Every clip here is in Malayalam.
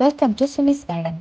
Welcome to Sumi's garden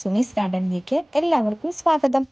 Sumi's ഗാർഡനിലേക്ക് എല്ലാവർക്കും സ്വാഗതം.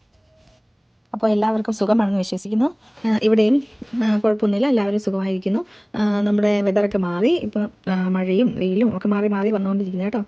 അപ്പോൾ എല്ലാവർക്കും സുഖമാണെന്ന് വിശ്വസിക്കുന്നു. ഇവിടെയും കുഴപ്പമൊന്നുമില്ല. എല്ലാവരും സുഖമായിരിക്കുന്നു. നമ്മുടെ വെതറൊക്കെ മാറി. ഇപ്പോൾ മഴയും വെയിലും ഒക്കെ മാറി മാറി വന്നുകൊണ്ടിരിക്കുന്നത് കേട്ടോ.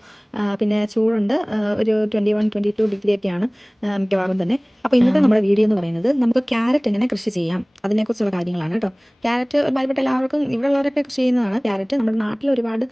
പിന്നെ ചൂടുണ്ട്. ഒരു twenty one twenty two degree ഒക്കെയാണ് ആ, മിക്കവാറും തന്നെ. അപ്പോൾ ഇന്നത്തെ നമ്മുടെ വീഡിയോ എന്ന് പറയുന്നത് നമുക്ക് ക്യാരറ്റ് എങ്ങനെ കൃഷി ചെയ്യാം? അതിനെക്കുറിച്ചുള്ള കാര്യങ്ങളാണ് കേട്ടോ. ക്യാരറ്റ് ഒരുപാട് എല്ലാവർക്കും ഇവിടെ ഉള്ളവരൊക്കെ കൃഷി ചെയ്യുന്നതാണ്. ക്യാരറ്റ് നമ്മുടെ നാട്ടിൽ ഒരുപാട്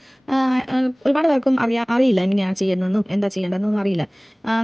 ഒരുപാട് പേർക്കും അറിയാ അറിയില്ല എങ്ങനെയാണ് ചെയ്യുന്നതെന്നും എന്താ ചെയ്യേണ്ടതെന്നൊന്നും അറിയില്ല.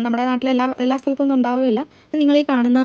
നമ്മുടെ നാട്ടിൽ എല്ലാ എല്ലാ സ്ഥലത്തൊന്നും ഉണ്ടാവുകയില്ല. നിങ്ങൾ ഈ കാണുന്ന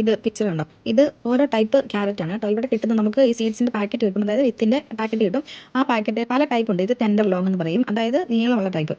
ഇത് പിക്ചർ ഇത് ഓരോ ടൈപ്പ് ക്യാരറ്റ് ആണ് കേട്ടോ. ഇവിടെ കിട്ടുന്ന നമുക്ക് ഈ സീഡ്സിന്റെ പാക്കറ്റ് കിട്ടും. അതായത് വിത്തിന്റെ പാക്കറ്റ് കിട്ടും. ആ പാക്കറ്റ് പല ടൈപ്പ് ഉണ്ട്. ഇത് ടെൻഡർ ലോങ് എന്ന് പറയും. അതായത് നീളമുള്ള ടൈപ്പ്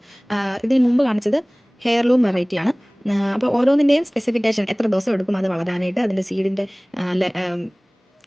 ഇതിന് മുമ്പ് കാണിച്ചത് ഹെയർലൂം വെറൈറ്റി ആണ്. അപ്പോൾ ഓരോന്നിന്റെയും സ്പെസിഫിക്കേഷൻ എത്ര ദിവസം എടുക്കും അത് വളരാനായിട്ട് അതിന്റെ സീഡിന്റെ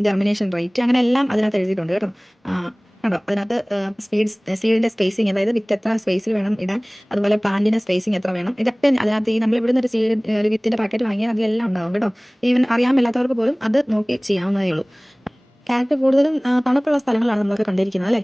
ജെർമിനേഷൻ റേറ്റ് അങ്ങനെ എല്ലാം അതിനകത്ത് എഴുതിയിട്ടുണ്ട് കേട്ടോ. കണ്ടോ അതിനകത്ത് സ്പീഡ് സീഡിന്റെ സ്പേസിങ് അതായത് വിത്ത് എത്ര സ്പേസിൽ വേണം ഇടാൻ അതുപോലെ പ്ലാന്റിന്റെ സ്പേസിങ് എത്ര വേണം ഇതൊക്കെ അതിനകത്ത് ഈ നമ്മൾ ഇവിടുന്ന് ഒരു സീഡ് ഒരു വിത്തിന്റെ പാക്കറ്റ് വാങ്ങിയാൽ അതിലെല്ലാം ഉണ്ടാവും കേട്ടോ. ഈവൻ അറിയാൻ മേലാത്തവർക്ക് പോലും അത് നോക്കി ചെയ്യാവുന്നതേ ഉള്ളൂ. ക്യാരറ്റ് കൂടുതലും തണുപ്പുള്ള സ്ഥലങ്ങളാണ് നമ്മളൊക്കെ കണ്ടിരിക്കുന്നത് അല്ലേ?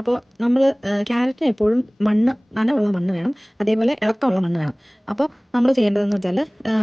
അപ്പോൾ നമ്മൾ ക്യാരറ്റിന് എപ്പോഴും മണ്ണ് നനവുള്ള മണ്ണ് വേണം. അതേപോലെ ഇളക്കമുള്ള മണ്ണ് വേണം. അപ്പോൾ നമ്മൾ ചെയ്യേണ്ടതെന്ന് വെച്ചാൽ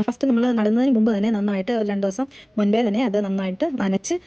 ഫസ്റ്റ് നമ്മൾ നടുന്നതിന് മുമ്പ് തന്നെ നന്നായിട്ട് ഒരു രണ്ട് ദിവസം മുൻപേ തന്നെ അത് നന്നായിട്ട് നനച്ച്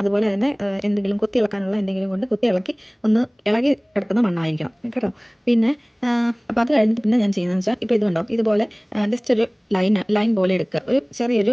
അതുപോലെ തന്നെ എന്തെങ്കിലും കുത്തി ഇളക്കാനുള്ള എന്തെങ്കിലും കൊണ്ട് കുത്തി ഇളക്കി ഒന്ന് ഇളകി കിടക്കുന്ന മണ്ണായിരിക്കണം. കേട്ടോ? പിന്നെ അപ്പോൾ അത് കഴിഞ്ഞിട്ട് പിന്നെ ഞാൻ ചെയ്യുന്നതെന്ന് വെച്ചാൽ ഇപ്പോൾ ഇത് കണ്ടോ? ഇതുപോലെ ജസ്റ്റ് ഒരു ലൈൻ ലൈൻ പോലെ എടുക്കുക. ഒരു ചെറിയൊരു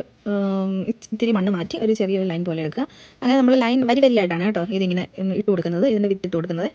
ഇത്തിരി മണ്ണ് മാറ്റി ഒരു ചെറിയൊരു ലൈൻ പോലെ എടുക്കുക. അങ്ങനെ നമ്മൾ ലൈൻ വരി വരിയായിട്ടാണ് കേട്ടോ ഇതിങ്ങനെ ഇട്ട് കൊടുക്കുന്നത് ഇതിന്റെ വിത്ത് ഇട്ട് കൊടുക്കുന്നത്.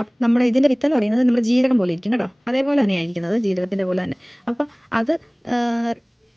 അപ്പം നമ്മുടെ ഇതിന്റെ വിത്ത് എന്ന് പറയുന്നത് നമ്മുടെ ജീരകം പോലെ ഇരിക്കും കേട്ടോ. അതേപോലെ തന്നെ ആയിരിക്കുന്നത് ജീരകത്തിന്റെ പോലെ തന്നെ. അപ്പോൾ അത്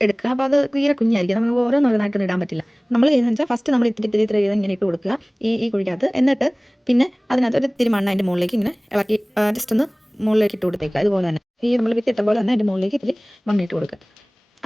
എടുക്കുക. അപ്പോൾ അത് തീരെ കുഞ്ഞായിരിക്കും. നമുക്ക് ഓരോന്നോരോന്നായിട്ട് ഇടാൻ പറ്റില്ല. നമ്മൾ ചെയ്യുന്നത് വെച്ചാൽ ഫസ്റ്റ് നമ്മൾ ഇത്തിരി ഇത്തിരി ഇത്തിരി ഇങ്ങനെ ഇട്ട് കൊടുക്കുക. ഈ ഈ കുഴിക്കകത്ത്. എന്നിട്ട് പിന്നെ അതിനകത്ത് ഒരു ഇത്തിരി മണ്ണ് അതിന്റെ മുകളിലേക്ക് ഇങ്ങനെ ഇളക്കി ജസ്റ്റ് ഒന്ന് മുകളിലേക്ക് ഇട്ട് കൊടുത്തേക്കുക. അതുപോലെ തന്നെ. ഈ നമ്മൾ വിത്ത് ഇട്ട പോലെ തന്നെ അതിന്റെ മുകളിലേക്ക് ഇത്തിരി മണ്ണിട്ട് കൊടുക്കുക.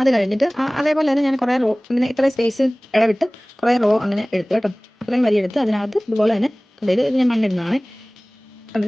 അത് കഴിഞ്ഞിട്ട് അതേപോലെ തന്നെ ഞാൻ കുറേ റോ ഇങ്ങനെ ഇത്ര സ്പേസ് ഇടവിട്ട് കുറേ റോ അങ്ങനെ എടുത്തു കേട്ടോ. ഇത്രയും വരി എടുത്ത് അതിനകത്ത് ഇതുപോലെ തന്നെ അതായത് ഞാൻ മണ്ണിടുന്നതാണ്.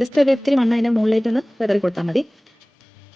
ജസ്റ്റ് ഒരു ഇത്തിരി മണ്ണ് അതിന്റെ മുകളിലേക്ക് ഒന്ന് വിതറി കൊടുത്താൽ മതി.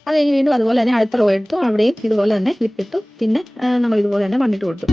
അത് കഴിഞ്ഞ് വീണ്ടും അതുപോലെ തന്നെ അടുത്ത റോ എടുത്തു അവിടെയും ഇതുപോലെ തന്നെ വിത്തിട്ടു. പിന്നെ നമ്മൾ ഇതുപോലെ തന്നെ മണ്ണിട്ട് കൊടുത്തു.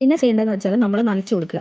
പിന്നെ ചെയ്യേണ്ടതെന്ന് വെച്ചാൽ നമ്മൾ നനച്ചു കൊടുക്കുക.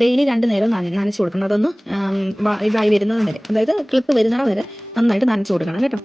ഡെയിലി രണ്ട് നേരം നന നനച്ചു കൊടുക്കണം. അതൊന്ന് ഇതായി വരുന്നത് വരെ. അതായത് ക്ലിപ്പ് വരുന്നത് വരെ നന്നായിട്ട് നനച്ചു കൊടുക്കണം കേട്ടോ.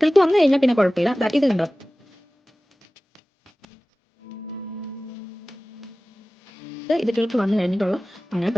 ക്ലിപ്പ് വന്നു കഴിഞ്ഞാൽ പിന്നെ കുഴപ്പമില്ല. ഇത് കണ്ടോ? ഇത് ഇത് ക്ലിപ്പ് വന്നു കഴിഞ്ഞിട്ടുള്ള. അങ്ങനെ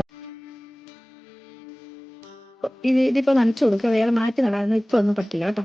ഇത് ഇതിപ്പോൾ നനച്ചു കൊടുക്കുക. വേറെ മാറ്റി നടാനൊന്നും ഇപ്പോൾ ഒന്നും പറ്റില്ല കേട്ടോ.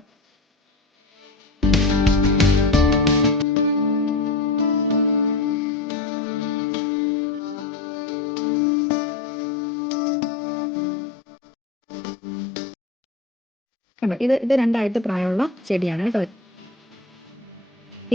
കണ്ടോ? ഇത് ഇത് രണ്ടായിട്ട് പ്രായമുള്ള ചെടിയാണ് കേട്ടോ.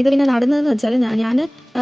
ഇത് പിന്നെ നടുന്നതെന്ന് വെച്ചാൽ ഞാൻ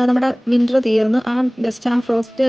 നമ്മുടെ വിന്റർ തീർന്ന് ആ ജസ്റ്റ് ആ ഫ്രോസ്റ്റ്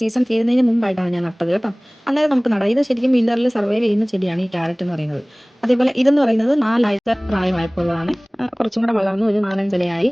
സീസൺ തീരുന്നതിന് മുമ്പായിട്ടാണ് ഞാൻ നട്ടത് കേട്ടോ. അന്നേരം നമുക്ക് നടാം ഇത് ശരിക്കും വിന്ററിൽ സർവൈവ് ചെയ്യുന്ന ചെടിയാണ് ഈ ക്യാരറ്റ് എന്ന് പറയുന്നത്. അതേപോലെ ഇതെന്ന് പറയുന്നത് നാലാഴ്ച പ്രായമായപ്പോഴാണ്. കുറച്ചും കൂടെ വളർന്നു ഒരു നാലഞ്ചിലയായി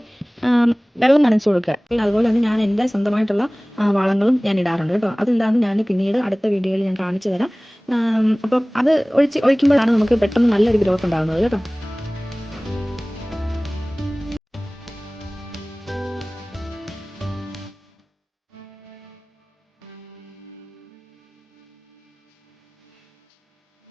വെള്ളം നനച്ചു കൊടുക്കുക. പിന്നെ അതുപോലെ തന്നെ ഞാൻ എന്റെ സ്വന്തമായിട്ടുള്ള വളങ്ങളും ഞാൻ ഇടാറുണ്ട് കേട്ടോ. അതെന്താണെന്ന് ഞാൻ പിന്നീട് അടുത്ത വീഡിയോയിൽ ഞാൻ കാണിച്ചു തരാം. അപ്പം അത് ഒഴിച്ച് ഒഴിക്കുമ്പോഴാണ് നമുക്ക് പെട്ടെന്ന് നല്ലൊരു ഗ്രോത്ത് ഉണ്ടാകുന്നത് കേട്ടോ.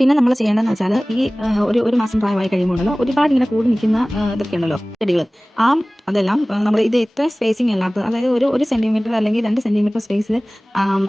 പിന്നെ നമ്മൾ ചെയ്യേണ്ടതെന്ന് വെച്ചാൽ ഈ ഒരു ഒരു മാസം പ്രായമായി കഴിയുമ്പോഴല്ലോ ഒരുപാട് ഇങ്ങനെ കൂടി നിൽക്കുന്ന ഇതൊക്കെ ഉണ്ടല്ലോ ചെടികൾ. ആ അതെല്ലാം നമ്മൾ ഇത് എത്ര സ്പേസിങ് അല്ലാത്ത അതായത് ഒരു ഒരു സെന്റിമീറ്റർ അല്ലെങ്കിൽ രണ്ട് സെന്റിമീറ്റർ സ്പേസിൽ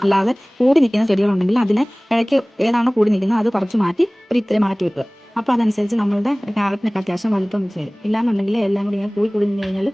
അല്ലാതെ കൂടി നിൽക്കുന്ന ചെടികളുണ്ടെങ്കിൽ അതിനെ ഇടയ്ക്ക് ഏതാണോ കൂടി നിൽക്കുന്നത് അത് കുറച്ച് മാറ്റി ഒരു ഇത്തിരി മാറ്റി വെക്കുക. അപ്പോൾ അതനുസരിച്ച് നമ്മളുടെ ക്യാരറ്റിനൊക്കെ അത്യാവശ്യം വലുപ്പം വെച്ച് വരും ഇല്ലാന്നുണ്ടെങ്കിൽ എല്ലാം കൂടി ഇങ്ങനെ കൂടി കൂടി നിന്ന് കഴിഞ്ഞാൽ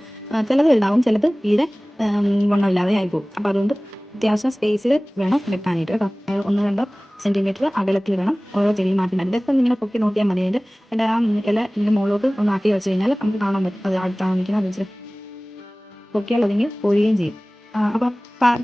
ചിലത് ഉണ്ടാവും ചിലത് തീരെ ഗുണമില്ലാതെ ആയിപ്പോകും അപ്പോൾ അതുകൊണ്ട് അത്യാവശ്യം സ്പേസിൽ വേണം വെക്കാനായിട്ട് കേട്ടോ. ഒന്ന് രണ്ടോ സെന്റിമീറ്റർ അകലത്തിൽ വേണം ഓരോ ചെടിയും മാറ്റി ഇതൊക്കെ ഇങ്ങനെ പൊക്കി നോക്കിയാൽ മതി. അതിന്റെ അതിന്റെ ആ ഇല ഇതിന്റെ മുകളിലോട്ട് ഒന്ന് ആക്കി വെച്ച് കഴിഞ്ഞാൽ നമുക്ക് കാണാൻ പറ്റും. അത് അടുത്താണ് നിൽക്കുന്നത്. അത് വെച്ച് പൊക്കിയാൽ അല്ലെങ്കിൽ പോരുകയും ചെയ്യും. അപ്പം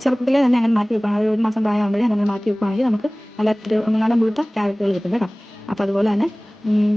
ചെറുപ്പത്തിൽ തന്നെ അങ്ങനെ മാറ്റി വെക്കണം ഒരു മാസം പ്രായമാകുമ്പോഴേ അങ്ങനെ മാറ്റി വെക്കുകയാണെങ്കിൽ നമുക്ക് നല്ല ഒന്നാം മുഴുത്ത ക്യാരറ്റുകൾ കിട്ടും കേട്ടോ. അപ്പോൾ അതുപോലെ തന്നെ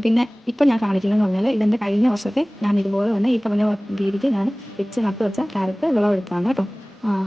പിന്നെ ഇപ്പം ഞാൻ കാണിക്കുന്നതെന്ന് പറഞ്ഞാൽ ഇതെന്റെ കഴിഞ്ഞ വർഷത്തെ ഞാൻ ഇതുപോലെ തന്നെ ഈ പറഞ്ഞ രീതിക്ക് ഞാൻ വെച്ച് നട്ട് വെച്ച ക്യാരറ്റ് വിളവെടുത്താണ് കേട്ടോ.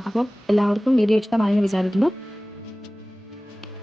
അപ്പോൾ എല്ലാവർക്കും വീഡിയോ ഇഷ്ടമായെന്ന് വിചാരിക്കുന്നു.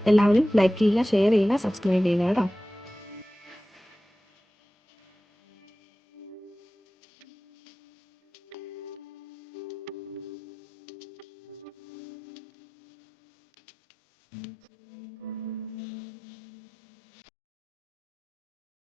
എല്ലാവരും ലൈക്ക് ചെയ്യുക ഷെയർ ചെയ്യുക സബ്സ്ക്രൈബ് ചെയ്യുക കേട്ടോ.